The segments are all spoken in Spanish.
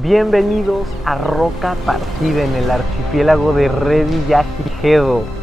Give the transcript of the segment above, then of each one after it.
Bienvenidos a Roca Partida en el archipiélago de Revillagigedo.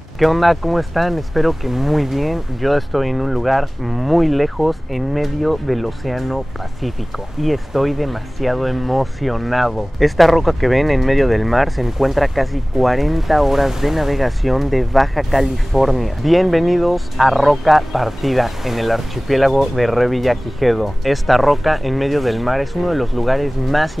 ¿Qué onda? ¿Cómo están? Espero que muy bien. Yo estoy en un lugar muy lejos, en medio del Océano Pacífico. Y estoy demasiado emocionado. Esta roca que ven en medio del mar se encuentra casi 40 horas de navegación de Baja California. Bienvenidos a Roca Partida, en el archipiélago de Revillagigedo. Esta roca en medio del mar es uno de los lugares más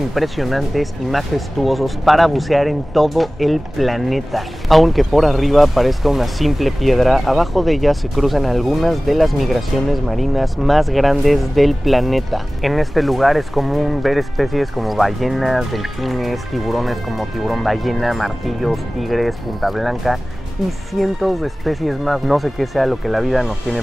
impresionantes y majestuosos para bucear en todo el planeta. Aunque por arriba parezca una simple piedra, abajo de ella se cruzan algunas de las migraciones marinas más grandes del planeta. En este lugar es común ver especies como ballenas, delfines, tiburones como tiburón ballena, martillos, tigres, punta blanca y cientos de especies más. No sé qué sea lo que la vida nos tiene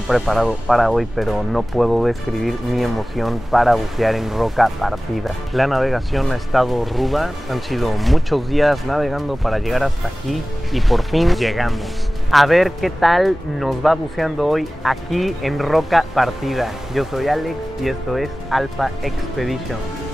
preparado para hoy, pero no puedo describir mi emoción para bucear en roca partida. La navegación ha estado ruda, han sido muchos días navegando para llegar hasta aquí y por fin llegamos. A ver qué tal nos va buceando hoy aquí en Roca Partida. Yo soy Alex y esto es Alpha Expedition.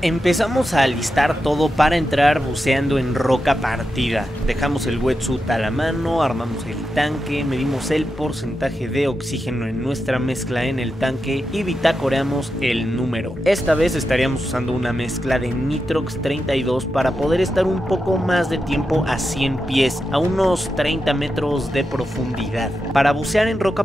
Empezamos a alistar todo para entrar buceando en roca partida. Dejamos el wetsuit a la mano, armamos el tanque, medimos el porcentaje de oxígeno en nuestra mezcla en el tanque y bitacoreamos el número. Esta vez estaríamos usando una mezcla de Nitrox 32 para poder estar un poco más de tiempo a 100 pies, a unos 30 metros de profundidad. Para bucear en roca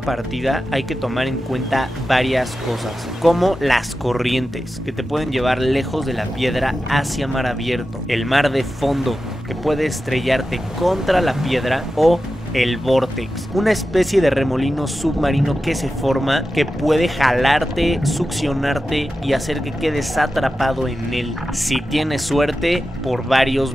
partida hay que tomar en cuenta varias cosas, como las corrientes, que te pueden llevar lejos de la piedra hacia mar abierto, el mar de fondo, que puede estrellarte contra la piedra o el Vortex, una especie de remolino submarino que se forma que puede jalarte, succionarte y hacer que quedes atrapado en él, si tienes suerte, por varios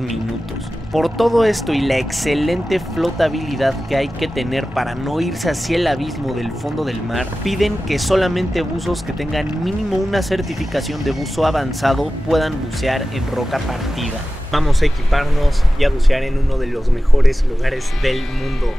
minutos. Por todo esto y la excelente flotabilidad que hay que tener para no irse hacia el abismo del fondo del mar, piden que solamente buzos que tengan mínimo una certificación de buzo avanzado puedan bucear en roca partida. Vamos a equiparnos y a bucear en uno de los mejores lugares del mundo.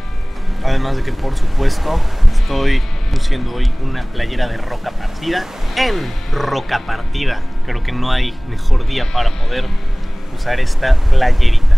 Además de que por supuesto estoy luciendo hoy una playera de roca partida en roca partida. Creo que no hay mejor día para poder usar esta playerita.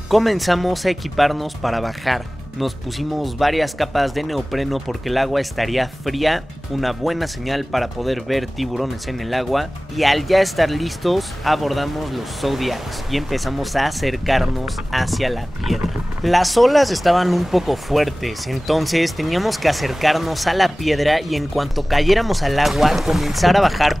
Comenzamos a equiparnos para bajar. Nos pusimos varias capas de neopreno porque el agua estaría fría, una buena señal para poder ver tiburones en el agua. Y al ya estar listos, abordamos los Zodiacs y empezamos a acercarnos hacia la piedra. Las olas estaban un poco fuertes, entonces teníamos que acercarnos a la piedra y en cuanto cayéramos al agua, comenzar a bajar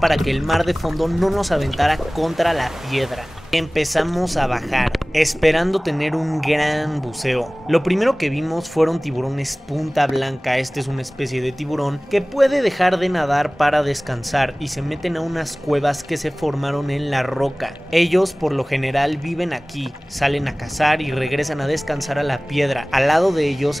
para que el mar de fondo no nos aventara contra la piedra. Empezamos a bajar, esperando tener un gran buceo. Lo primero que vimos fueron tiburones punta blanca. Este es una especie de tiburón que puede dejar de nadar para descansar y se meten a unas cuevas que se formaron en la roca. Ellos por lo general viven aquí, salen a cazar y regresan a descansar a la piedra. Al lado de ellos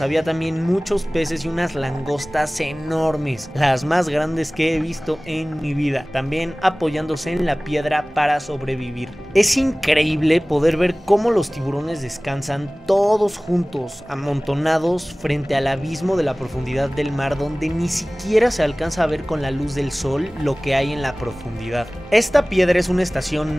había también muchos peces y unas langostas enormes, las más grandes que he visto en mi vida, también apoyándose en la piedra para sobrevivir. Es increíble poder ver cómo los tiburones descansan todos juntos, amontonados frente al abismo de la profundidad del mar donde ni siquiera se alcanza a ver con la luz del sol lo que hay en la profundidad. Esta piedra es una estación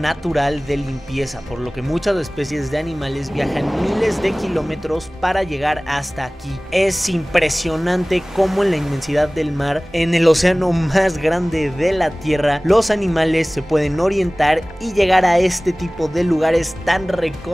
natural de limpieza, por lo que muchas especies de animales viajan miles de kilómetros para llegar hasta aquí. Es impresionante cómo en la inmensidad del mar, en el océano más grande de la Tierra, los animales se pueden orientar y llegar a este tipo de lugares tan recónditos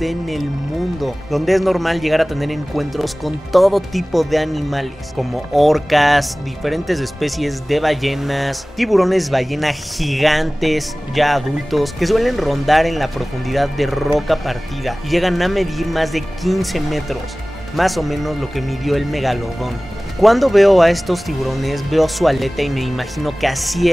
en el mundo, donde es normal llegar a tener encuentros con todo tipo de animales, como orcas, diferentes especies de ballenas, tiburones ballena gigantes, ya adultos, que suelen rondar en la profundidad de roca partida y llegan a medir más de 15 metros, más o menos lo que midió el megalodón. Cuando veo a estos tiburones, veo su aleta y me imagino que así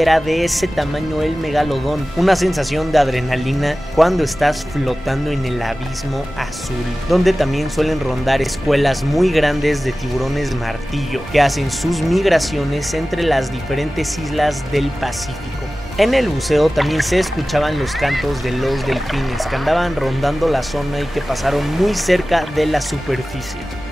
era de ese tamaño el megalodón. Una sensación de adrenalina cuando estás flotando en el abismo azul, donde también suelen rondar escuelas muy grandes de tiburones martillo que hacen sus migraciones entre las diferentes islas del Pacífico. En el buceo también se escuchaban los cantos de los delfines que andaban rondando la zona y que pasaron muy cerca de la superficie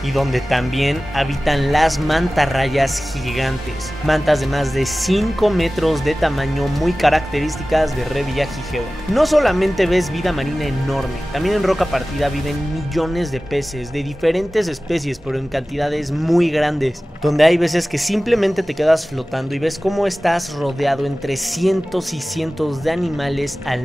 y donde también habitan las mantarrayas gigantes, mantas de más de 5 metros de tamaño muy características de Revillagigedo. No solamente ves vida marina enorme, también en roca partida viven millones de peces de diferentes especies pero en cantidades muy grandes, donde hay veces que simplemente te quedas flotando y ves cómo estás rodeado entre cientos y cientos de animales al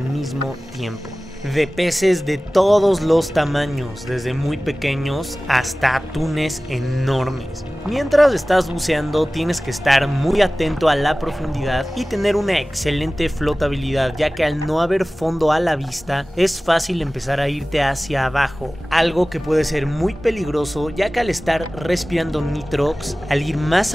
mismo tiempo de peces de todos los tamaños, desde muy pequeños hasta atunes enormes. Mientras estás buceando tienes que estar muy atento a la profundidad y tener una excelente flotabilidad ya que al no haber fondo a la vista es fácil empezar a irte hacia abajo, algo que puede ser muy peligroso ya que al estar respirando nitrox, al ir más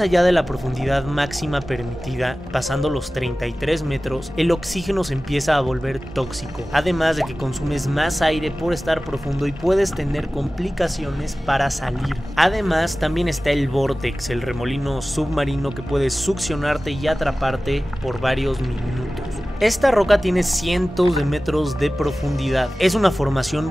allá de la profundidad máxima permitida, pasando los 33 metros, el oxígeno se empieza a volver tóxico, además de que consumes más aire por estar profundo y puedes tener complicaciones para salir. Además, también está el vortex, el remolino submarino que puede succionarte y atraparte por varios minutos. Esta roca tiene cientos de metros de profundidad. Es una formación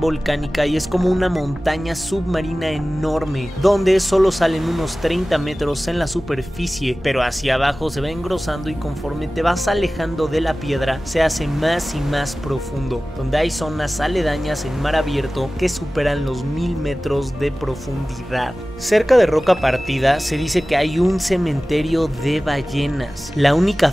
volcánica y es como una montaña submarina enorme, donde solo salen unos 30 metros en la superficie, pero hacia abajo se va engrosando y conforme te vas alejando de la piedra se hace más y más profundo, donde hay zonas aledañas en mar abierto que superan los mil metros de profundidad. Cerca de Roca Partida se dice que hay un cementerio de ballenas. La única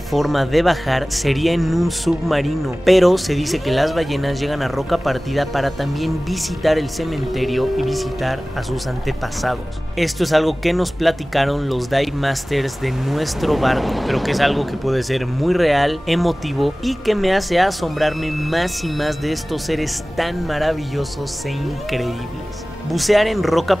forma de bajar sería en un submarino, pero se dice que las ballenas llegan a Roca Partida para también visitar el cementerio y visitar a sus antepasados. Esto es algo que nos platicaron los dive masters de nuestro barco, pero que es algo que puede ser muy real, emotivo y que me hace asombrarme más y más de estos seres tan maravillosos e increíbles. Bucear en roca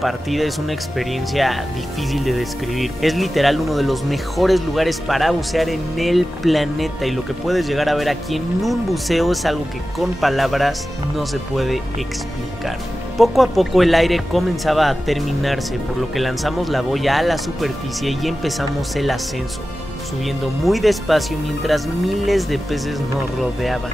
partida es una experiencia difícil de describir. Es literal uno de los mejores lugares para bucear en el planeta y lo que puedes llegar a ver aquí en un buceo es algo que con palabras no se puede explicar. Poco a poco el aire comenzaba a terminarse, por lo que lanzamos la boya a la superficie y empezamos el ascenso, subiendo muy despacio mientras miles de peces nos rodeaban.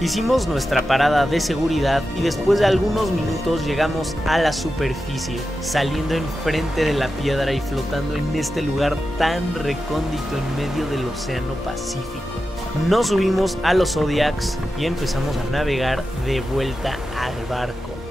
Hicimos nuestra parada de seguridad y después de algunos minutos llegamos a la superficie, saliendo enfrente de la piedra y flotando en este lugar tan recóndito en medio del Océano Pacífico. Nos subimos a los Zodiacs y empezamos a navegar de vuelta al barco.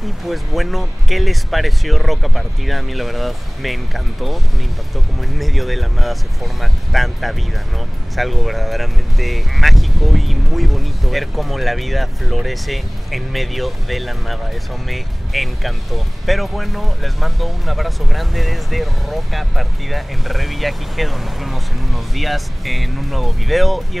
Y pues bueno, ¿qué les pareció Roca Partida? A mí la verdad me encantó, me impactó como en medio de la nada se forma tanta vida, ¿no? Es algo verdaderamente mágico y muy bonito ver cómo la vida florece en medio de la nada, eso me encantó. Pero bueno, les mando un abrazo grande desde Roca Partida en Revillagigedo. Nos vemos en unos días en un nuevo video y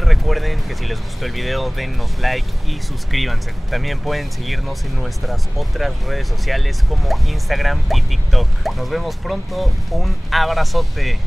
recuerden que si les gustó el video denos like y suscríbanse. También pueden seguirnos en nuestras otras redes sociales como Instagram y TikTok. Nos vemos pronto, un abrazote.